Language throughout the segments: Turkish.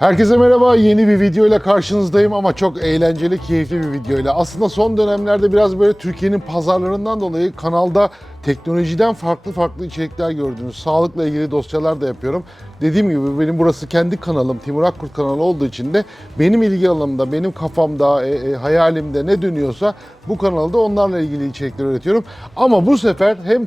Herkese merhaba. Yeni bir video ile karşınızdayım ama çok eğlenceli, keyifli bir video ile. Aslında son dönemlerde biraz böyle Türkiye'nin pazarlarından dolayı kanalda teknolojiden farklı farklı içerikler gördünüz. Sağlıkla ilgili dosyalar da yapıyorum. Dediğim gibi benim burası kendi kanalım, Timur Akkurt kanalı olduğu için de benim ilgi alanımda, benim kafamda, e, e, hayalimde ne dönüyorsa bu kanalda onlarla ilgili içerikler üretiyorum. Ama bu sefer hem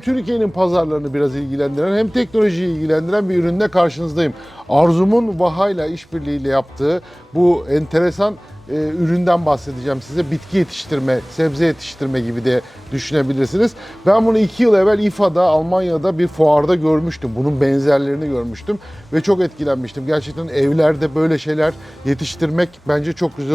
Türkiye'nin pazarlarını biraz ilgilendiren hem teknolojiyi ilgilendiren bir ürünle karşınızdayım. Arzum'un Vaha'yla işbirliğiyle yaptığı bu enteresan e, üründen bahsedeceğim size. Bitki yetiştirme, sebze yetiştirme gibi de düşünebilirsiniz. Ben bunu iki yıl evvel İFA'da, Almanya'da bir fuarda görmüştüm. Bunun benzerlerini görmüştüm ve çok etkilenmiştim. Gerçekten evlerde böyle şeyler yetiştirmek bence çok güzel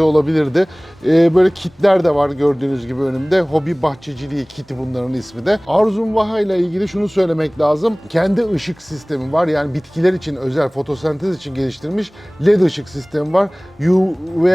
olabilirdi. E, böyle kitler de var gördüğünüz gibi önümde. Hobi bahçeciliği kiti bunların ismi de. Arzum Vaha ile ilgili şunu söylemek lazım. Kendi ışık sistemi var. Yani bitkiler için özel fotosentez için geliştirilmiş LED ışık sistemi var. UV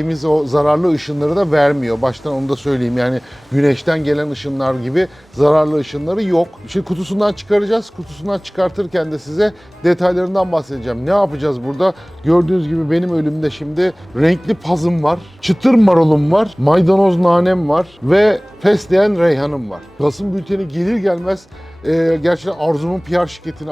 dediğimiz o zararlı ışınları da vermiyor. Baştan onu da söyleyeyim. Yani güneşten gelen ışınlar gibi zararlı ışınları yok. Şimdi kutusundan çıkaracağız. Kutusundan çıkartırken de size detaylarından bahsedeceğim. Ne yapacağız burada? Gördüğünüz gibi benim önümde şimdi renkli pazım var. Çıtır marulum var. Maydanoz nanem var. Ve fesleğen reyhanım var. Basın bülteni gelir gelmez e, gerçekten Arzum'un PR şirketini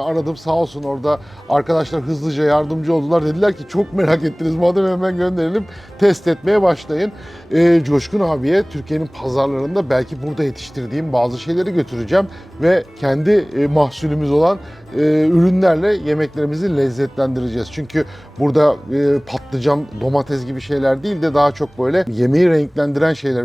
aradım. Sağ olsun orada arkadaşlar hızlıca yardımcı oldular. Dediler ki çok merak ettiniz madem hemen gönderelim. Test etmeye başlayın. E, Coşkun abiye Türkiye'nin pazarlarında belki burada yetiştirdiğim bazı şeyleri götüreceğim. Ve kendi e, mahsulümüz olan e, ürünlerle yemeklerimizi lezzetlendireceğiz. Çünkü burada e, patlıcan, domates gibi şeyler değil de daha çok böyle yemeği renklendiren şeyler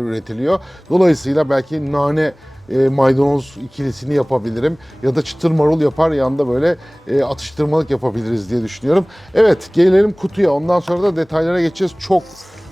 üretiliyor. Dolayısıyla belki nane e, maydanoz ikilisini yapabilirim. Ya da çıtır marul yapar yanında böyle e, atıştırmalık yapabiliriz diye düşünüyorum. Evet gelelim kutuya. Ondan sonra da detaylara geçeceğiz. Çok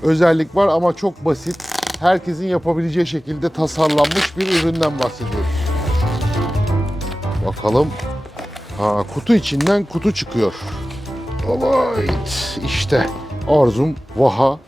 özellik var ama çok basit. Herkesin yapabileceği şekilde tasarlanmış bir üründen bahsediyoruz. Bakalım. Ha, kutu içinden kutu çıkıyor. Evet, işte Arzum Vaha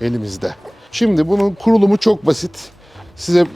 elimizde. Şimdi bunun kurulumu çok basit. Size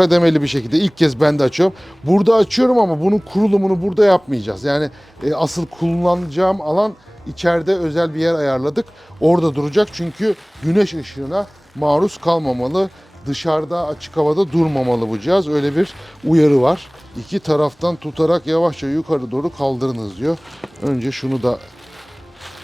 kademeli bir şekilde ilk kez ben de açıyorum. Burada açıyorum ama bunun kurulumunu burada yapmayacağız. Yani e, asıl kullanacağım alan içeride özel bir yer ayarladık. Orada duracak çünkü güneş ışığına maruz kalmamalı. Dışarıda açık havada durmamalı bu cihaz. Öyle bir uyarı var. İki taraftan tutarak yavaşça yukarı doğru kaldırınız diyor. Önce şunu da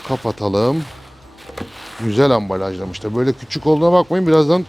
kapatalım. Güzel ambalajlamışlar. Böyle küçük olduğuna bakmayın. Birazdan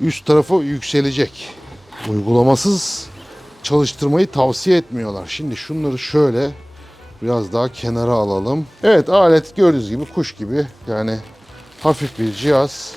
üst tarafı yükselecek uygulamasız çalıştırmayı tavsiye etmiyorlar. Şimdi şunları şöyle biraz daha kenara alalım. Evet alet gördüğünüz gibi kuş gibi yani hafif bir cihaz.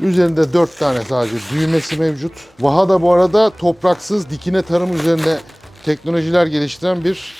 Üzerinde 4 tane sadece düğmesi mevcut. Vaha da bu arada topraksız dikine tarım üzerinde teknolojiler geliştiren bir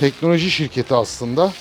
teknoloji şirketi aslında.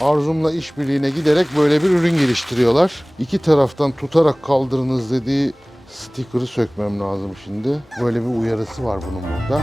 Arzum'la işbirliğine giderek böyle bir ürün geliştiriyorlar. İki taraftan tutarak kaldırınız dediği Sticker'ı sökmem lazım şimdi. Böyle bir uyarısı var bunun burada.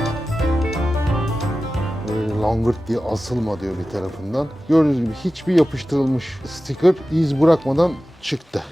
Böyle langırt diye asılma diyor bir tarafından. Gördüğünüz gibi hiçbir yapıştırılmış sticker iz bırakmadan çıktı.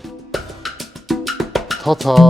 Tata!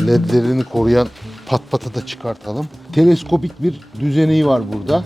ledlerini koruyan patpatı da çıkartalım. Teleskopik bir düzeneği var burada.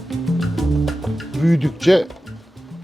Büyüdükçe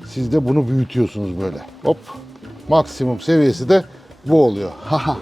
siz de bunu büyütüyorsunuz böyle. Hop. Maksimum seviyesi de bu oluyor. Haha.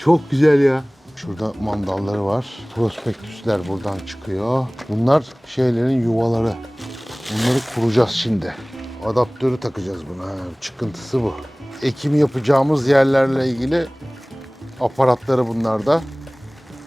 Çok güzel ya. Şurada mandalları var. Prospektüsler buradan çıkıyor. Bunlar şeylerin yuvaları. Bunları kuracağız şimdi. Adaptörü takacağız buna. Çıkıntısı bu. Ekim yapacağımız yerlerle ilgili aparatları bunlarda.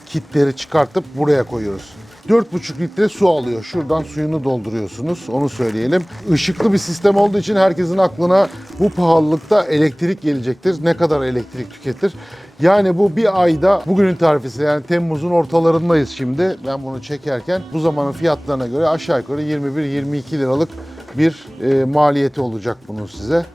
Kitleri çıkartıp buraya koyuyoruz. 4,5 litre su alıyor. Şuradan suyunu dolduruyorsunuz. Onu söyleyelim. Işıklı bir sistem olduğu için herkesin aklına bu pahalılıkta elektrik gelecektir. Ne kadar elektrik tüketir? Yani bu bir ayda bugünün tarifesi yani Temmuz'un ortalarındayız şimdi. Ben bunu çekerken bu zamanın fiyatlarına göre aşağı yukarı 21-22 liralık bir e, maliyeti olacak bunun size.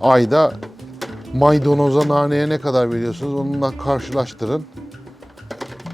Ayda maydanoza, naneye ne kadar veriyorsunuz onunla karşılaştırın.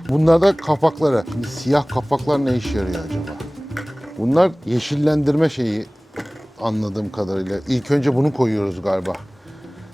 Bunlar da kapakları. Şimdi siyah kapaklar ne işe yarıyor acaba? Bunlar yeşillendirme şeyi anladığım kadarıyla. İlk önce bunu koyuyoruz galiba.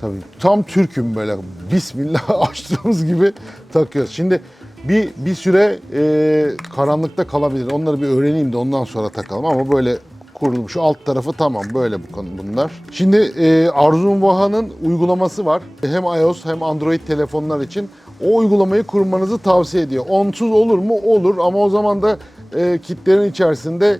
Tabii tam Türk'üm böyle. Bismillah açtığımız gibi takıyoruz. Şimdi bir bir süre e, karanlıkta kalabilir. Onları bir öğreneyim de ondan sonra takalım ama böyle kurulum. Şu alt tarafı tamam böyle bu konu bunlar. Şimdi e, Arzum Vaha'nın uygulaması var. Hem iOS hem Android telefonlar için. O uygulamayı kurmanızı tavsiye ediyor. Onsuz olur mu? Olur ama o zaman da e, kitlerin içerisinde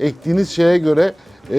ektiğiniz şeye göre e,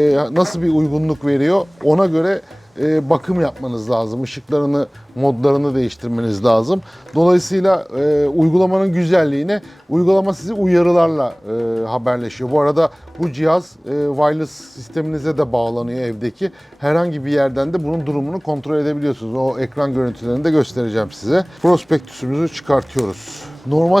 nasıl bir uygunluk veriyor ona göre e, bakım yapmanız lazım. Işıklarını, modlarını değiştirmeniz lazım. Dolayısıyla e, uygulamanın güzelliğine uygulama sizi uyarılarla e, haberleşiyor. Bu arada bu cihaz e, wireless sisteminize de bağlanıyor evdeki. Herhangi bir yerden de bunun durumunu kontrol edebiliyorsunuz. O ekran görüntülerini de göstereceğim size. Prospektüsümüzü çıkartıyoruz. Normal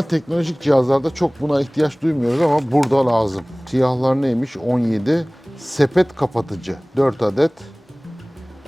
teknolojik cihazlarda çok buna ihtiyaç duymuyoruz ama burada lazım. Siyahlar neymiş? 17. Sepet kapatıcı 4 adet.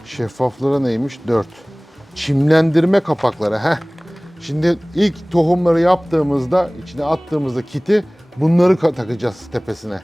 Şeffaflara neymiş? 4. Çimlendirme kapakları. Heh. Şimdi ilk tohumları yaptığımızda, içine attığımızda kiti bunları ka- takacağız tepesine.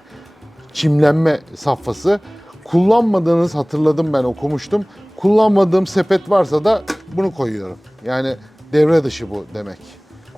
Çimlenme safhası. Kullanmadığınız hatırladım ben okumuştum. Kullanmadığım sepet varsa da bunu koyuyorum. Yani devre dışı bu demek.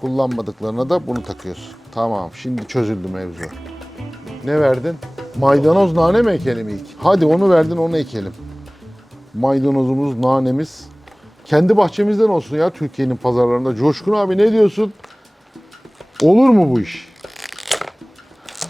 Kullanmadıklarına da bunu takıyorsun. Tamam şimdi çözüldü mevzu. Ne verdin? Maydanoz nane mi ekelim ilk? Hadi onu verdin onu ekelim maydanozumuz, nanemiz. Kendi bahçemizden olsun ya Türkiye'nin pazarlarında. Coşkun abi ne diyorsun? Olur mu bu iş?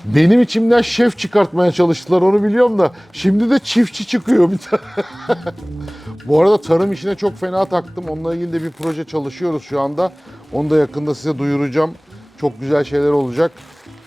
Benim içimden şef çıkartmaya çalıştılar onu biliyorum da şimdi de çiftçi çıkıyor bir tane. bu arada tarım işine çok fena taktım. Onunla ilgili de bir proje çalışıyoruz şu anda. Onu da yakında size duyuracağım. Çok güzel şeyler olacak.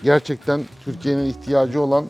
Gerçekten Türkiye'nin ihtiyacı olan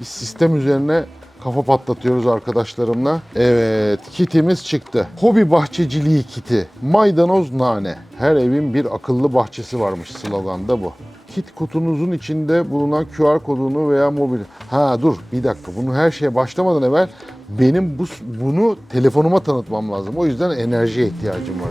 bir sistem üzerine kafa patlatıyoruz arkadaşlarımla. Evet, kitimiz çıktı. Hobi bahçeciliği kiti. Maydanoz nane. Her evin bir akıllı bahçesi varmış sloganda bu. Kit kutunuzun içinde bulunan QR kodunu veya mobil... Ha dur bir dakika bunu her şeye başlamadan evvel benim bu, bunu telefonuma tanıtmam lazım. O yüzden enerjiye ihtiyacım var.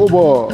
Oba!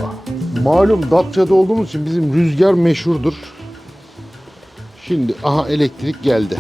Malum Datça'da olduğumuz için bizim rüzgar meşhurdur. Şimdi aha elektrik geldi.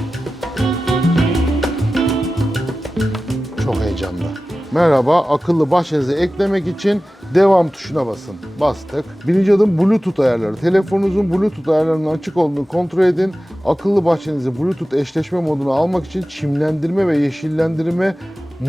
Heyecanlı. Merhaba, akıllı bahçenize eklemek için devam tuşuna basın. Bastık. Birinci adım Bluetooth ayarları. Telefonunuzun Bluetooth ayarlarının açık olduğunu kontrol edin. Akıllı bahçenizi Bluetooth eşleşme moduna almak için çimlendirme ve yeşillendirme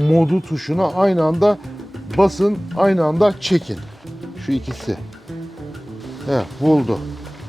modu tuşuna aynı anda basın, aynı anda çekin. Şu ikisi. He, buldu.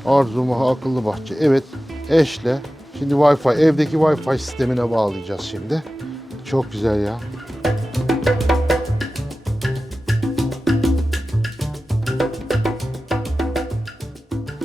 Arzumaha akıllı bahçe. Evet, eşle. Şimdi Wi-Fi, evdeki Wi-Fi sistemine bağlayacağız şimdi. Çok güzel ya.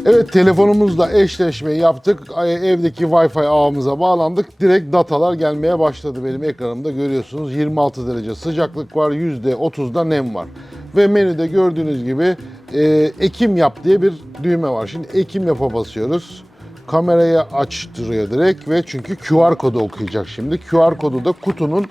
Evet telefonumuzla eşleşmeyi yaptık. Evdeki Wi-Fi ağımıza bağlandık. Direkt datalar gelmeye başladı benim ekranımda görüyorsunuz. 26 derece sıcaklık var, %30'da nem var. Ve menüde gördüğünüz gibi e, Ekim yap diye bir düğme var. Şimdi Ekim yapa basıyoruz. Kamerayı açtırıyor direkt ve çünkü QR kodu okuyacak şimdi. QR kodu da kutunun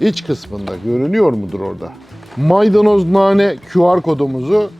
iç kısmında görünüyor mudur orada? Maydanoz nane QR kodumuzu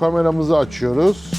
kameramızı açıyoruz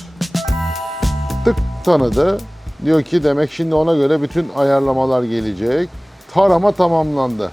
tık tanıdı. Diyor ki demek şimdi ona göre bütün ayarlamalar gelecek. Tarama tamamlandı.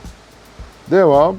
Devam.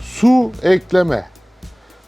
Su ekleme.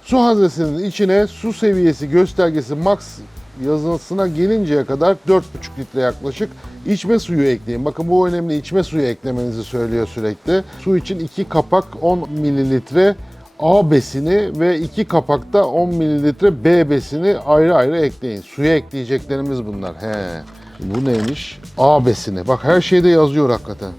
Su haznesinin içine su seviyesi göstergesi max yazısına gelinceye kadar 4,5 litre yaklaşık içme suyu ekleyin. Bakın bu önemli içme suyu eklemenizi söylüyor sürekli. Su için 2 kapak 10 mililitre A besini ve iki kapakta 10 mililitre B besini ayrı ayrı ekleyin. Suya ekleyeceklerimiz bunlar. He. Bu neymiş? A besini. Bak her şeyde yazıyor hakikaten.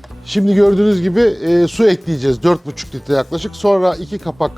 Şimdi gördüğünüz gibi e, su ekleyeceğiz 4,5 litre yaklaşık. Sonra iki kapak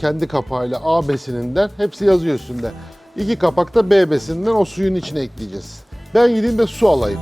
kendi kapağıyla A besininden hepsi yazıyor üstünde. İki kapakta B besininden o suyun içine ekleyeceğiz. Ben gideyim de su alayım.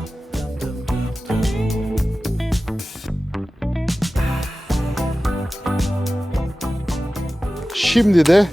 Şimdi de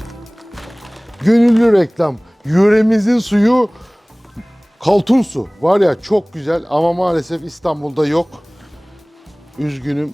gönüllü reklam. Yöremizin suyu kaltun su. Var ya çok güzel ama maalesef İstanbul'da yok. Üzgünüm.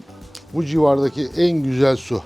Bu civardaki en güzel su.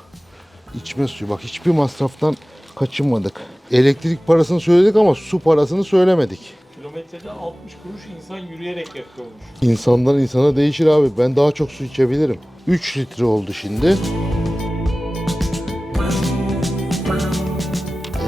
İçme suyu. Bak hiçbir masraftan kaçınmadık. Elektrik parasını söyledik ama su parasını söylemedik. Kilometrede 60 kuruş insan yürüyerek yakıyormuş. İnsandan insana değişir abi. Ben daha çok su içebilirim. 3 litre oldu şimdi.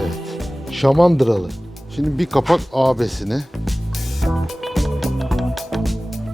Evet. Şamandıralı. Şimdi bir kapak AB'sini.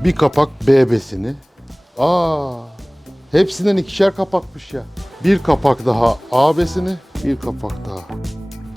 Bir kapak B besini. Aa, hepsinden ikişer kapakmış ya. Bir kapak daha A besini, bir kapak daha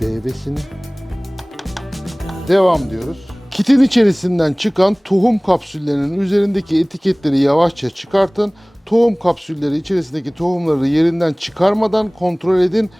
B besini. Devam diyoruz. Kitin içerisinden çıkan tohum kapsüllerinin üzerindeki etiketleri yavaşça çıkartın. Tohum kapsülleri içerisindeki tohumları yerinden çıkarmadan kontrol edin.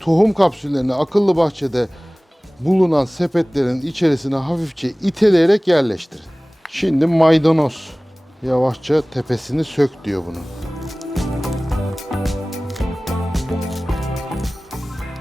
Tohum kapsüllerini akıllı bahçede bulunan sepetlerin içerisine hafifçe iteleyerek yerleştirin. Şimdi maydanoz. Yavaşça tepesini sök diyor bunun.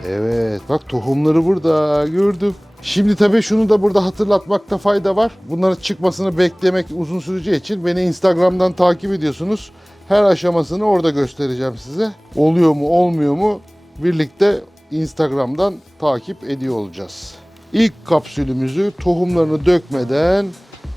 Evet bak tohumları burada gördüm. Şimdi tabii şunu da burada hatırlatmakta fayda var. Bunların çıkmasını beklemek uzun süreceği için beni Instagram'dan takip ediyorsunuz. Her aşamasını orada göstereceğim size. Oluyor mu olmuyor mu birlikte Instagram'dan takip ediyor olacağız. İlk kapsülümüzü tohumlarını dökmeden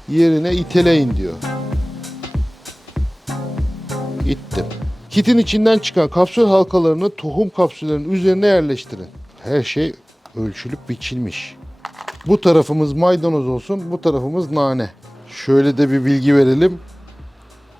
yerine iteleyin diyor. İttim. Kitin içinden çıkan kapsül halkalarını tohum kapsüllerinin üzerine yerleştirin. Her şey ölçülüp biçilmiş. Bu tarafımız maydanoz olsun, bu tarafımız nane. Şöyle de bir bilgi verelim.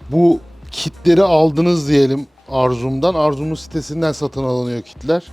Bu kitleri aldınız diyelim Arzum'dan. Arzum'un sitesinden satın alınıyor kitler.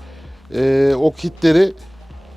Ee, o kitleri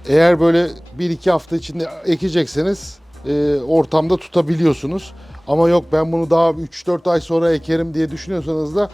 eğer böyle 1-2 hafta içinde ekecekseniz e, ortamda tutabiliyorsunuz. Ama yok ben bunu daha 3-4 ay sonra ekerim diye düşünüyorsanız da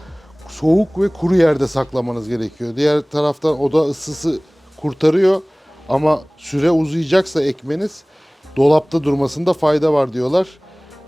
soğuk ve kuru yerde saklamanız gerekiyor. Diğer taraftan oda ısısı kurtarıyor ama süre uzayacaksa ekmeniz dolapta durmasında fayda var diyorlar.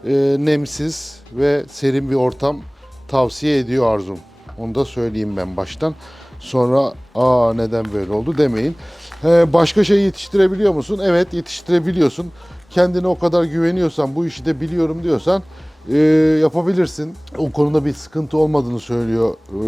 Ee, nemsiz ve serin bir ortam tavsiye ediyor Arzum. Onu da söyleyeyim ben baştan. Sonra aa neden böyle oldu demeyin. Ee, başka şey yetiştirebiliyor musun? Evet yetiştirebiliyorsun. Kendine o kadar güveniyorsan, bu işi de biliyorum diyorsan e, yapabilirsin. O konuda bir sıkıntı olmadığını söylüyor e,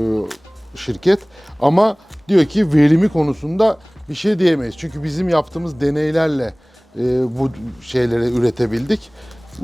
şirket. Ama diyor ki verimi konusunda bir şey diyemeyiz. Çünkü bizim yaptığımız deneylerle e, bu şeyleri üretebildik.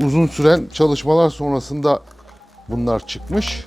Uzun süren çalışmalar sonrasında bunlar çıkmış.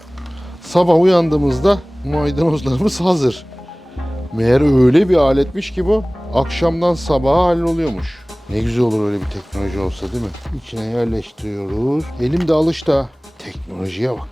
Sabah uyandığımızda maydanozlarımız hazır. Meğer öyle bir aletmiş ki bu akşamdan sabaha halloluyormuş. Ne güzel olur öyle bir teknoloji olsa değil mi? İçine yerleştiriyoruz. Elim de alışta. Teknolojiye bak.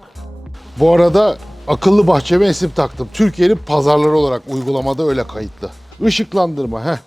Bu arada akıllı bahçeme isim taktım. Türkiye'nin pazarları olarak uygulamada öyle kayıtlı. Işıklandırma. Heh.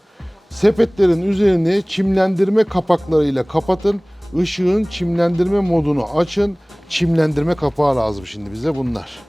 Sepetlerin üzerini çimlendirme kapaklarıyla kapatın. Işığın çimlendirme modunu açın. Çimlendirme kapağı lazım şimdi bize bunlar.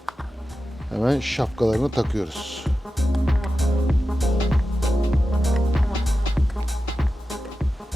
Hemen şapkalarını takıyoruz.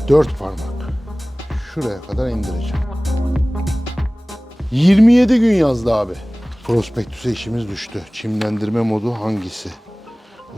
Dört parmak. Şuraya kadar indireceğim. 27 gün yazdı abi. Prospektüse işimiz düştü. Çimlendirme modu hangisi?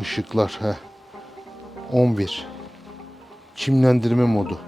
Işıklar. Heh. 11. Çimlendirme modu.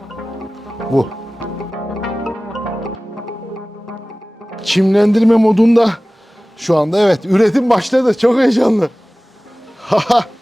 Bu. Çimlendirme modunda şu anda evet üretim başladı. Çok heyecanlı.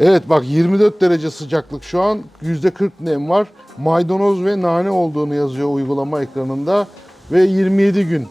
Evet bak 24 derece sıcaklık şu an %40 nem var. Maydanoz ve nane olduğunu yazıyor uygulama ekranında. Ve 27 gün.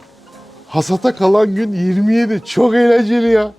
Hasata kalan gün 27. Çok eğlenceli ya.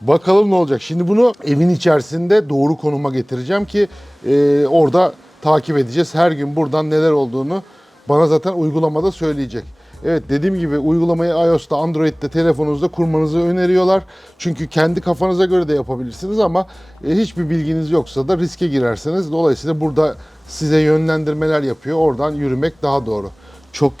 Bakalım ne olacak. Şimdi bunu evin içerisinde doğru konuma getireceğim ki e, orada takip edeceğiz. Her gün buradan neler olduğunu bana zaten uygulamada söyleyecek. Evet dediğim gibi uygulamayı iOS'ta, Android'de, telefonunuzda kurmanızı öneriyorlar. Çünkü kendi kafanıza göre de yapabilirsiniz ama e, hiçbir bilginiz yoksa da riske girersiniz. Dolayısıyla burada size yönlendirmeler yapıyor. Oradan yürümek daha doğru. Çok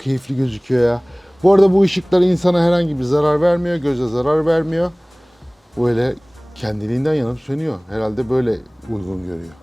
keyifli gözüküyor ya. Bu arada bu ışıklar insana herhangi bir zarar vermiyor, göze zarar vermiyor. Böyle kendiliğinden yanıp sönüyor. Herhalde böyle uygun görüyor.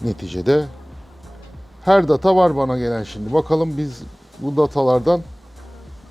Neticede her data var bana gelen şimdi. Bakalım biz bu datalardan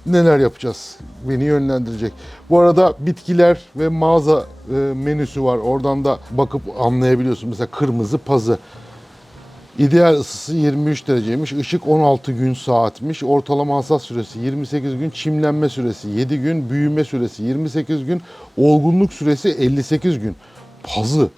neler yapacağız? Beni yönlendirecek. Bu arada bitkiler ve mağaza e, menüsü var. Oradan da bakıp anlayabiliyorsun. Mesela kırmızı pazı. İdeal ısısı 23 dereceymiş. Işık 16 gün saatmiş. Ortalama hasat süresi 28 gün. Çimlenme süresi 7 gün. Büyüme süresi 28 gün. Olgunluk süresi 58 gün. Pazı.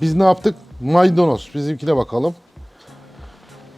Biz ne yaptık? Maydanoz. Bizimkine bakalım.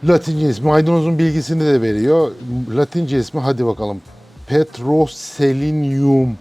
Latince ismi. Maydanozun bilgisini de veriyor. Latince ismi hadi bakalım. Petroselinium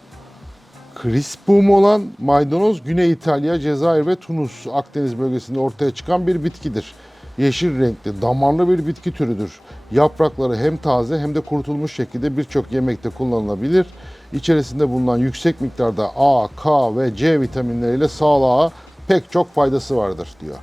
crispum olan maydanoz Güney İtalya, Cezayir ve Tunus Akdeniz bölgesinde ortaya çıkan bir bitkidir. yeşil renkli, damarlı bir bitki türüdür. Yaprakları hem taze hem de kurutulmuş şekilde birçok yemekte kullanılabilir. İçerisinde bulunan yüksek miktarda A, K ve C vitaminleriyle sağlığa pek çok faydası vardır diyor.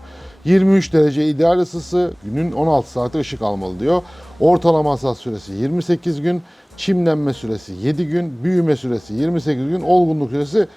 23 derece ideal ısısı, günün 16 saati ışık almalı diyor. Ortalama hasat süresi 28 gün, çimlenme süresi 7 gün, büyüme süresi 28 gün, olgunluk süresi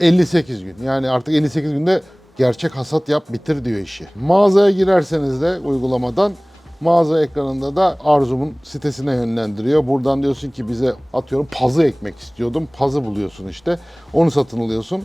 58 gün. Yani artık 58 günde gerçek hasat yap bitir diyor işi. Mağazaya girerseniz de uygulamadan mağaza ekranında da Arzum'un sitesine yönlendiriyor. Buradan diyorsun ki bize atıyorum pazı ekmek istiyordum. Pazı buluyorsun işte. Onu satın alıyorsun.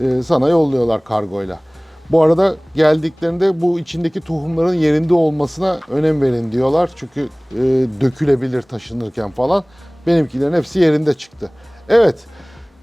Ee, sana yolluyorlar kargoyla. Bu arada geldiklerinde bu içindeki tohumların yerinde olmasına önem verin diyorlar. Çünkü e, dökülebilir taşınırken falan. Benimkilerin hepsi yerinde çıktı. Evet.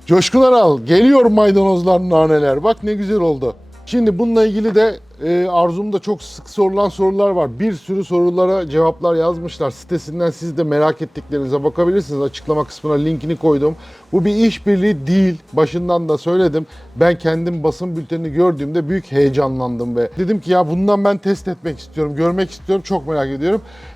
Coşkun Aral geliyor maydanozlar naneler. Bak ne güzel oldu. Şimdi bununla ilgili de e, Arzum'da çok sık sorulan sorular var. Bir sürü sorulara cevaplar yazmışlar. Sitesinden siz de merak ettiklerinize bakabilirsiniz. Açıklama kısmına linkini koydum. Bu bir işbirliği değil. Başından da söyledim. Ben kendim basın bültenini gördüğümde büyük heyecanlandım ve dedim ki ya bundan ben test etmek istiyorum, görmek istiyorum, çok merak ediyorum.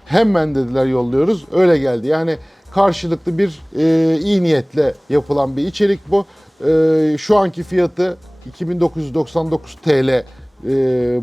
Hemen dediler yolluyoruz. Öyle geldi. Yani karşılıklı bir e, iyi niyetle yapılan bir içerik bu. E, şu anki fiyatı 2999 TL e,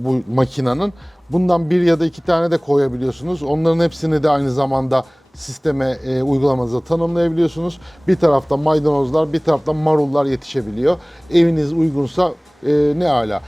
bu makinanın. Bundan bir ya da iki tane de koyabiliyorsunuz. Onların hepsini de aynı zamanda sisteme, e, uygulamanıza tanımlayabiliyorsunuz. Bir tarafta maydanozlar, bir tarafta marullar yetişebiliyor. Eviniz uygunsa e, ne ala.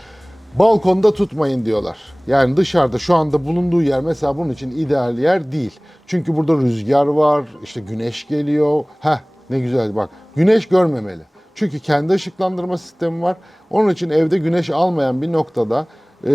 Balkonda tutmayın diyorlar. Yani dışarıda şu anda bulunduğu yer mesela bunun için ideal yer değil. Çünkü burada rüzgar var, işte güneş geliyor. Heh ne güzel bak. Güneş görmemeli. Çünkü kendi ışıklandırma sistemi var. Onun için evde güneş almayan bir noktada e,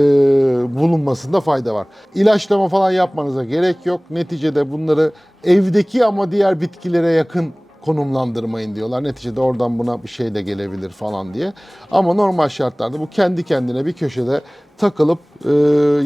bulunmasında fayda var. İlaçlama falan yapmanıza gerek yok. Neticede bunları evdeki ama diğer bitkilere yakın konumlandırmayın diyorlar. Neticede oradan buna bir şey de gelebilir falan diye. Ama normal şartlarda bu kendi kendine bir köşede takılıp e,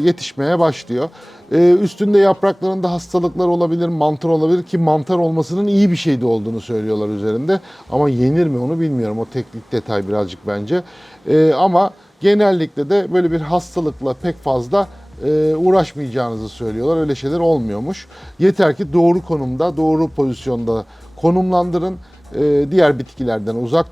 yetişmeye başlıyor. E, üstünde yapraklarında hastalıklar olabilir, mantar olabilir ki mantar olmasının iyi bir şey de olduğunu söylüyorlar üzerinde. Ama yenir mi onu bilmiyorum. O teknik detay birazcık bence. E, ama genellikle de böyle bir hastalıkla pek fazla e, uğraşmayacağınızı söylüyorlar. Öyle şeyler olmuyormuş. Yeter ki doğru konumda, doğru pozisyonda konumlandırın. E, diğer bitkilerden uzak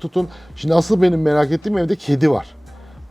tutun. Şimdi asıl benim merak ettiğim evde kedi var.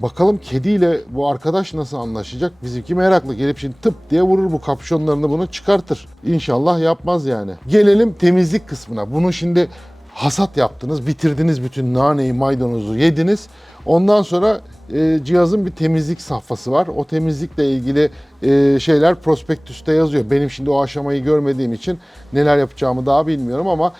Bakalım kediyle bu arkadaş nasıl anlaşacak? Bizimki meraklı. Gelip şimdi tıp diye vurur bu kapşonlarını bunu çıkartır. İnşallah yapmaz yani. Gelelim temizlik kısmına. Bunu şimdi hasat yaptınız, bitirdiniz bütün naneyi, maydanozu yediniz. Ondan sonra e, cihazın bir temizlik safhası var. O temizlikle ilgili e, şeyler prospektüste yazıyor. Benim şimdi o aşamayı görmediğim için neler yapacağımı daha bilmiyorum ama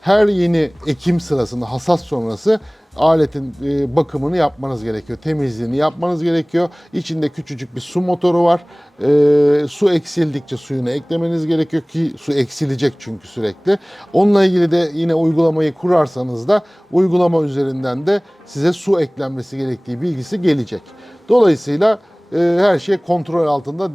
her yeni ekim sırasında, hasat sonrası aletin e, bakımını yapmanız gerekiyor. Temizliğini yapmanız gerekiyor. İçinde küçücük bir su motoru var. E, su eksildikçe suyunu eklemeniz gerekiyor ki su eksilecek çünkü sürekli. Onunla ilgili de yine uygulamayı kurarsanız da uygulama üzerinden de size su eklenmesi gerektiği bilgisi gelecek. Dolayısıyla her şey kontrol altında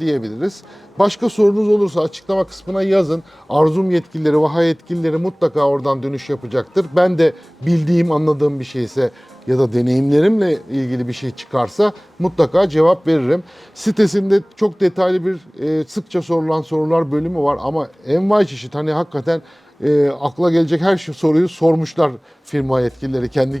diyebiliriz. Başka sorunuz olursa açıklama kısmına yazın. Arzum yetkilileri, Vaha yetkilileri mutlaka oradan dönüş yapacaktır. Ben de bildiğim, anladığım bir şeyse ya da deneyimlerimle ilgili bir şey çıkarsa mutlaka cevap veririm. Sitesinde çok detaylı bir e, sıkça sorulan sorular bölümü var ama envai çeşit hani hakikaten e, akla gelecek her şey soruyu sormuşlar firma yetkilileri kendi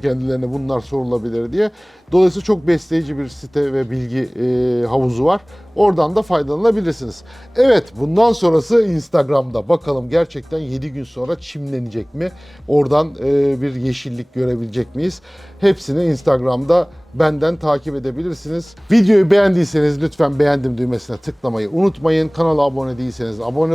kendilerine bunlar sorulabilir diye. Dolayısıyla çok besleyici bir site ve bilgi e, havuzu var. Oradan da faydalanabilirsiniz. Evet bundan sonrası Instagram'da. Bakalım gerçekten 7 gün sonra çimlenecek mi? Oradan e, bir yeşillik görebilecek miyiz? Hepsini Instagram'da benden takip edebilirsiniz. Videoyu beğendiyseniz lütfen beğendim düğmesine tıklamayı unutmayın. Kanala abone değilseniz abone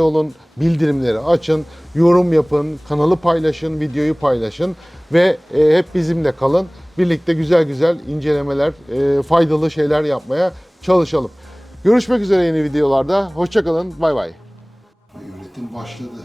olun. Bildirimleri açın. Yorum yapın. Kanalı paylaşın. Videoyu paylaşın. Ve e, hep bizimle kalın. Birlikte güzel güzel incelemeler, e, faydalı şeyler yapmaya çalışalım. Görüşmek üzere yeni videolarda. Hoşçakalın. Bay bay. Üretim başladı.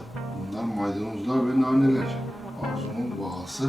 Bunlar maydanozlar ve naneler. Arzu'nun vahası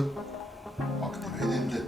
aktive edildi.